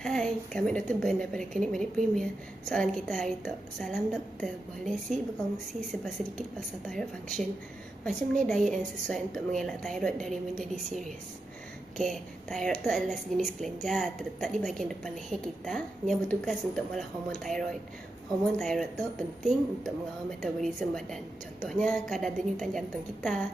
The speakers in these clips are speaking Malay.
Hai, kami Dr. Ben daripada Klinik Medik Premier. Soalan kita hari tu, salam doktor, boleh si berkongsi sebab sedikit pasal thyroid function? Macam mana diet yang sesuai untuk mengelak thyroid dari menjadi serius? Okey, thyroid tu adalah sejenis kelenjar terletak di bahagian depan leher kita yang bertugas untuk mengolah hormon thyroid. Hormon thyroid tu penting untuk mengawal metabolisme badan. Contohnya kadar denyutan jantung kita,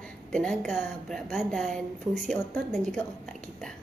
tenaga, berat badan, fungsi otot dan juga otak kita.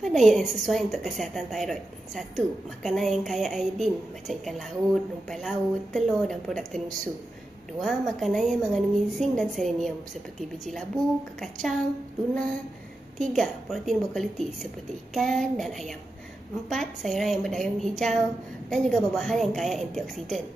Apa diet yang sesuai untuk kesihatan thyroid? Satu, makanan yang kaya iodin macam ikan laut, rumpai laut, telur dan produk tenusu. Dua, makanan yang mengandungi zinc dan selenium seperti biji labu, kekacang, tuna. Tiga, protein berkualiti seperti ikan dan ayam. Empat, sayuran yang berdaun hijau dan juga buah-buahan yang kaya antioksidan.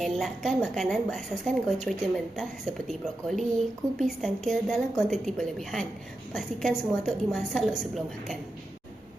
Elakkan makanan berasaskan nitrogen mentah seperti brokoli, kubis dan dalam kuantiti berlebihan. Pastikan semua tu dimasak lok sebelum makan.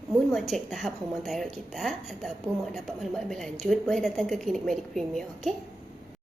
Mun mau cek tahap hormon thyroid kita ataupun mau dapat maklumat lebih lanjut, boleh datang ke klinik Medik Premier, okey?